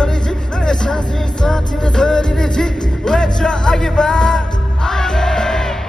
소리지 내 샷이 쏴튀는 소리지 외쳐 아기 봐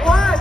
One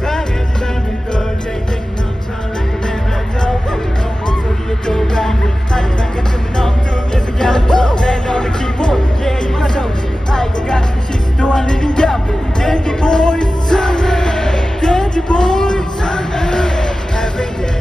강해지다는 걸 쟁쟁 넘쳐나게 내면서 너 목소리에 또가는 하지만 가끔은 엉뚱해서 가는 내 너의 기본 예의와 정신 아이고 같은 시시도 않는 감동 Dandy boy Dandy boy Every day, every night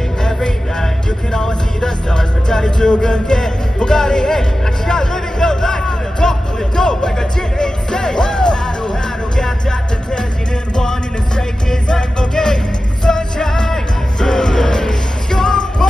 you can always see the stars 별자리 죽은 개 보가리에 낚시가 living the life 덕분에 또 밝아진 인생 하루하루가 따뜻해지는 원인은 Stray Kids 행복의 sunshine feeling 공포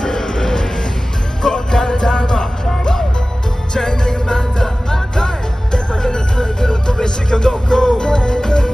feeling 꽃가루 닮아 재능은 많다 내가 얘는 수익으로 도배시켜놓고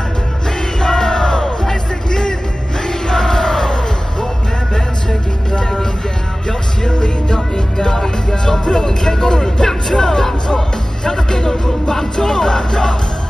점프력은 캥거루를 뺨쳐. 장갑 낀 얼굴은 빵쳐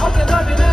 어깨 넓이는